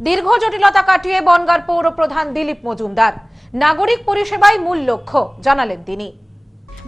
দীর্ঘ জটিলতা কাটিয়ে বনগার পৌর প্রধান দিলীপ মজুমদার। নাগরিক পরিষেবাই মূল লক্ষ্য, জানালেন তিনি।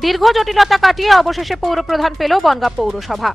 দীর্ঘ জটিলতা কাটিয়ে অবশেষে পৌর প্রধান পেল বনগা পৌরসভা।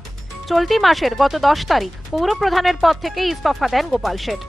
চলতি মাসের গত দশ তারিখ পৌর প্রধানের পদ থেকে ইস্তফা দেন গোপাল শেঠ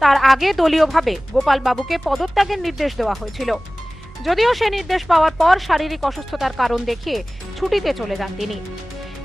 তার আগে দলীয়ভাবে গোপাল বাবুকে পদত্যাগের নির্দেশ দেওয়া হয়েছিল। যদিও সে নির্দেশ পাওয়ার পর শারীরিক অসুস্থতার কারণ দেখিয়ে ছুটিতে চলে যান তিনি।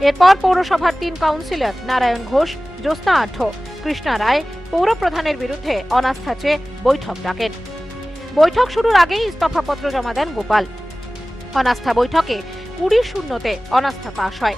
এরপর পৌরসভার তিন কাউন্সিলর, নারায়ণ ঘোষ, জ্যোৎস্না আঢ্য, কৃষ্ণা রায় পৌর প্রধানের বিরুদ্ধে অনাস্থা চেয়ে বৈঠক ডাকেন। বৈঠক শুরুর আগেই ইস্তফাপত্র জমা দেন গোপাল। অনাস্থা বৈঠকে কুড়ি শূন্যতে অনাস্থা পাশ হয়।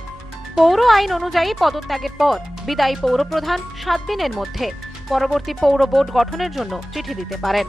পৌর আইন অনুযায়ী পদত্যাগের পর বিদায়ী পৌর প্রধান সাত দিনের মধ্যে পরবর্তী পৌর বোর্ড গঠনের জন্য চিঠি দিতে পারেন।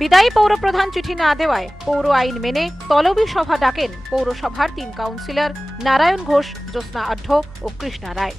বিদায়ী পৌর প্রধান চিঠি না দেওয়ায় পৌর আইন মেনে তলবি সভা ডাকেন পৌরসভার তিন কাউন্সিলর নারায়ণ ঘোষ, জ্যোৎস্না আঢ্য ও কৃষ্ণা রায়।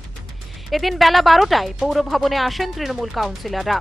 এদিন বেলা বারোটায় পৌর ভবনে আসেন তৃণমূল কাউন্সিলররা।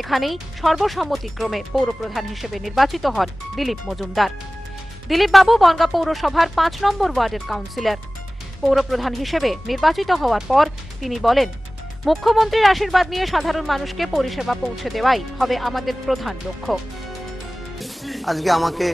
এখানেই সর্বসম্মতিক্রমে পৌর প্রধান হিসেবে নির্বাচিত হন দিলীপ মজুমদার। দিলীপ বাবু বনগা পৌরসভার পাঁচ নম্বর ওয়ার্ডের কাউন্সিলর। পৌর প্রধান হিসেবে নির্বাচিত হওয়ার পর তিনি বলেন মুখ্যমন্ত্রীর আশীর্বাদ নিয়ে সাধারণ মানুষকে পরিষেবা পৌঁছে দেওয়াই হবে আমাদের প্রধান লক্ষ্য। আজকে আমাকে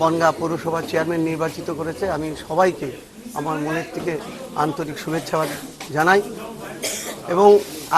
বনগা পৌরসভার চেয়ারম্যান নির্বাচিত করেছে। আমি সবাইকে আমার মনের থেকে আন্তরিক শুভেচ্ছা জানাই এবং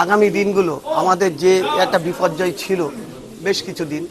আগামী দিনগুলো আমাদের যে একটা বিপর্যয় ছিল বেশ কিছু দিন,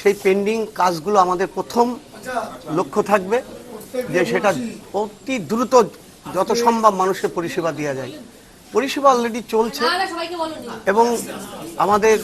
সেই পেন্ডিং কাজগুলো আমাদের প্রথম লক্ষ্য থাকবে যে সেটা অতি দ্রুত যত সম্ভব মানুষের পরিষেবা দেওয়া যায়। পরিষেবা অলরেডি চলছে। এবং আমাদের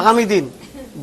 আগামী দিন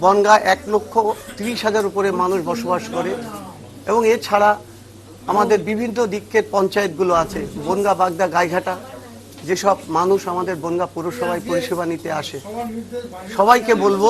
বনগা এক লক্ষ তিরিশ হাজার উপরে মানুষ বসবাস করে। এবং এছাড়া আমাদের বিভিন্ন দিকের পঞ্চায়েতগুলো আছে বনগা বাগদা গাইঘাটা যেসব মানুষ আমাদের বনগা পৌরসভায় পরিষেবা নিতে আসে। সবাইকে বলব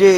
যে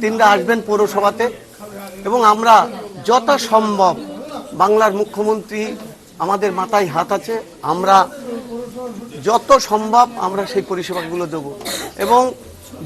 তিনরা আসবেন পৌরসভাতে এবং আমরা যথাসম্ভব বাংলার মুখ্যমন্ত্রী আমাদের মাথায় হাত আছে আমরা যত সম্ভব আমরা সেই পরিষেবাগুলো দেব। এবং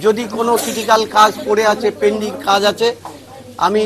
যদি কোনো ক্রিটিক্যাল কাজ পড়ে আছে পেন্ডিং কাজ আছে, আমি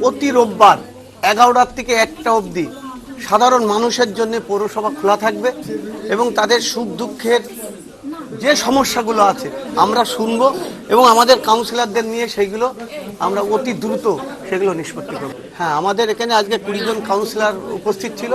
প্রতি রোববার এগারোটার থেকে একটা অবধি সাধারণ মানুষের জন্য পৌরসভা খোলা থাকবে এবং তাদের সুখ দুঃখের যে সমস্যাগুলো আছে আমরা শুনব এবং আমাদের কাউন্সিলরদের নিয়ে সেইগুলো আমরা অতি দ্রুত সেগুলো নিষ্পত্তি করব। হ্যাঁ আমাদের এখানে আজকে কুড়িজন কাউন্সিলর উপস্থিত ছিল।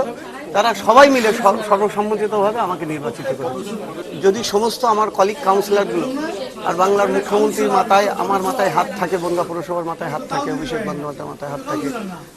তারা সবাই মিলে সর- সর্বসম্মতিতভাবে আমাকে নির্বাচিত করে যদি সমস্ত আমার কলিগ কাউন্সিলরগুলো আর বাংলার মুখ্যমন্ত্রীর মাথায়, আমার মাথায় হাত থাকে, বনগা পৌরসভার মাথায় হাত থাকে, অভিষেক বন্দ্যোপাধ্যায়ের মাথায় হাত থাকে,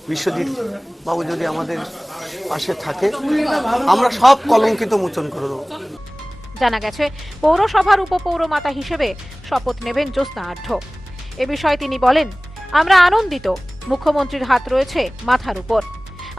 বিশ্বজিৎ বাবু যদি আমাদের পাশে থাকে, আমরা সব কলঙ্কিত মোচন করে দেবো। জানা গেছে, পৌরসভার উপপৌরমাতা হিসেবে শপথ নেবেন জ্যোৎস্না আঢ্য। এ বিষয়ে তিনি বলেন, আমরা আনন্দিত, মুখ্যমন্ত্রীর হাত রয়েছে মাথার উপর।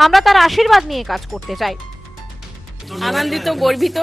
আমরা তার আশীর্বাদ নিয়ে কাজ করতে চাই। আনন্দিত, গর্বিত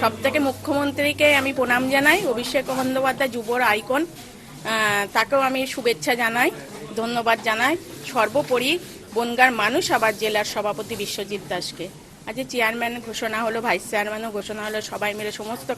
সব থেকে মুখ্যমন্ত্রীকে আমি প্রণাম জানাই, অভিষেক বন্দ্যোপাধ্যায় যুবর আইকন তাকেও আমি শুভেচ্ছা জানাই, ধন্যবাদ জানাই। সর্বোপরি বনগার মানুষ আবার জেলার সভাপতি বিশ্বজিৎ দাসকে। আজকে চেয়ারম্যান ঘোষণা হলো ভাইস চেয়ারম্যানও ঘোষণা হলো, সবাই মিলে সমস্ত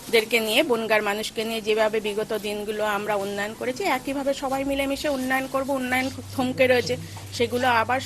কাউন্সিলরদেরকে নিয়ে, বনগার মানুষকে নিয়ে যেভাবে বিগত দিনগুলো আমরা উন্নয়ন করেছি, একইভাবে সবাই মিলেমিশে উন্নয়ন করব, উন্নয়ন থমকে রয়েছে, সেগুলো আবার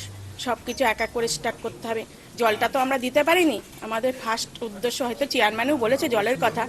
সব কিছু এক এক করে স্টার্ট করতে হবে। জলটা তো আমরা দিতে পারিনি। আমাদের ফার্স্ট উদ্দেশ্য হয়তো চেয়ারম্যানও বলেছে জলের কথা,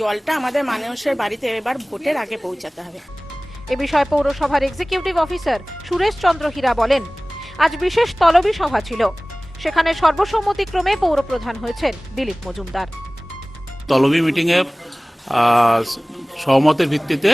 জলটা আমাদের মানুষের বাড়িতে এবার ভোটের আগে পৌঁছাতে হবে। এ বিষয়ে পৌরসভার এক্সিকিউটিভ অফিসার সুরেশ চন্দ্র হীরা বলেন, আজ বিশেষ তলবি সভা ছিল। সেখানে সর্বসম্মতিক্রমে পৌর প্রধান হয়েছেন দিলীপ মজুমদার। তলবি মিটিংয়ে সহমতের ভিত্তিতে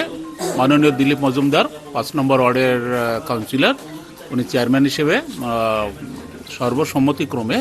মাননীয় দিলীপ মজুমদার পাঁচ নম্বর ওয়ার্ডের কাউন্সিলর উনি চেয়ারম্যান হিসেবে সর্বসম্মতিক্রমে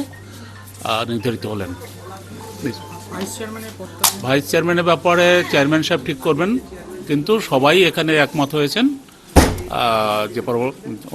নির্ধারিত হলেন। ভাইস চেয়ারম্যানের ব্যাপারে চেয়ারম্যান সাহেব ঠিক করবেন কিন্তু সবাই এখানে একমত হয়েছেন। যে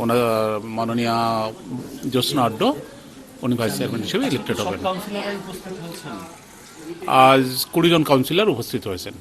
ওনার মাননীয় জ্যোৎস্না আড্ড উনি ভাইস চেয়ারম্যান হিসেবে ইলেক্টেড হবেন। আজ কুড়ি জন কাউন্সিলর উপস্থিত হয়েছেন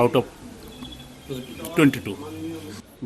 আউট অফ টোয়েন্টি টু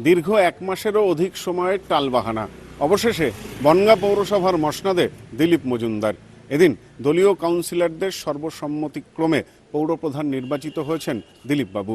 দীর্ঘ এক মাসেরও অধিক সময়ের টালবাহানা। অবশেষে বনগা পৌরসভার মসনাদে দিলীপ মজুমদার। এদিন দলীয় কাউন্সিলরদের সর্বসম্মতিক্রমে পৌরপ্রধান নির্বাচিত হয়েছেন দিলীপ বাবু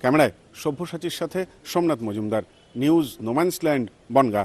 ক্যামেরায় সভ্যসাচীর সাথে Somnath Majumdar, news no man's land, Bangaon.